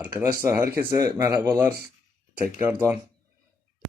Arkadaşlar herkese merhabalar. Tekrardan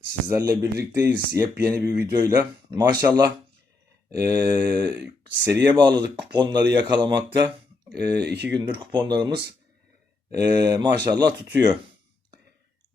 sizlerle birlikteyiz yepyeni bir videoyla. Maşallah eee, seriye bağladık kuponları yakalamakta. Eee iki gündür kuponlarımız eee, maşallah tutuyor.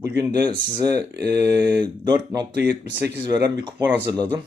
Bugün de size eee 4.78 veren bir kupon hazırladım.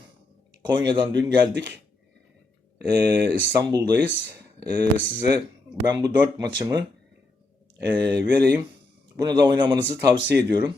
Konya'dan dün geldik. Eee, İstanbul'dayız. Eee, size ben bu 4 maçımı eee, vereyim. Bunu da oynamanızı tavsiye ediyorum.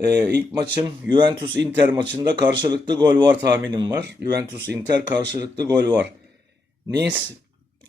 Eee ilk maçım Juventus Inter maçında karşılıklı gol var tahminim var. Juventus Inter karşılıklı gol var. Nice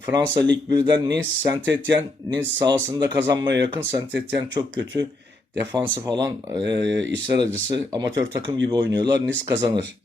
Fransa Lig 1'den Nice, Saint Etienne Nice sahasında kazanmaya yakın. Saint Etienne çok kötü. Defansı falan eee işler acısı. Amatör takım gibi oynuyorlar. Nice kazanır.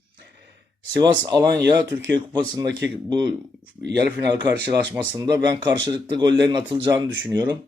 Sivas Alanya Türkiye Kupası'ndaki bu yarı final karşılaşmasında ben karşılıklı gollerin atılacağını düşünüyorum.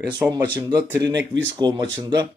Ve son maçımda Trinek Viskov maçında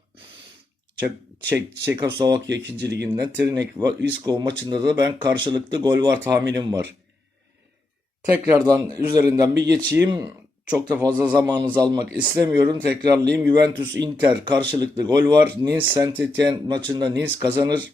Çek, Çek, Çekoslovakya 2. liginden Trinek Viskov maçında da ben karşılıklı gol var tahminim var. Tekrardan üzerinden bir geçeyim. Çok da fazla zamanınızı almak istemiyorum. Tekrarlayayım. Juventus Inter karşılıklı gol var. Nice Saint Etienne maçında Nice kazanır.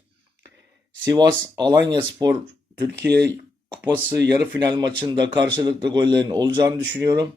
Sivas Alanyaspor Türkiye Kupası yarı final maçında karşılıklı gollerin olacağını düşünüyorum.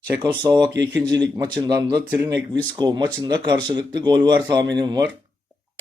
Çekoslovakya 2. lig maçından da Trinek Viskov maçında karşılıklı gol var tahminim var.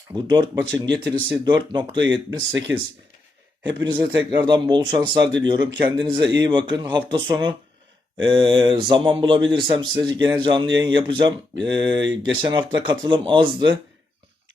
Bu 4 maçın getirisi 4.78. Hepinize tekrardan bol şanslar diliyorum. Kendinize iyi bakın. Hafta sonu e, zaman bulabilirsem size gene canlı yayın yapacağım. E, geçen hafta katılım azdı.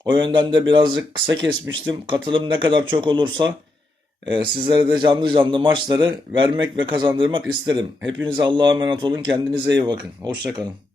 O yönden de birazcık kısa kesmiştim. Katılım ne kadar çok olursa e, sizlere de canlı canlı maçları vermek ve kazandırmak isterim. Hepinize Allah'a emanet olun. Kendinize iyi bakın. Hoşçakalın.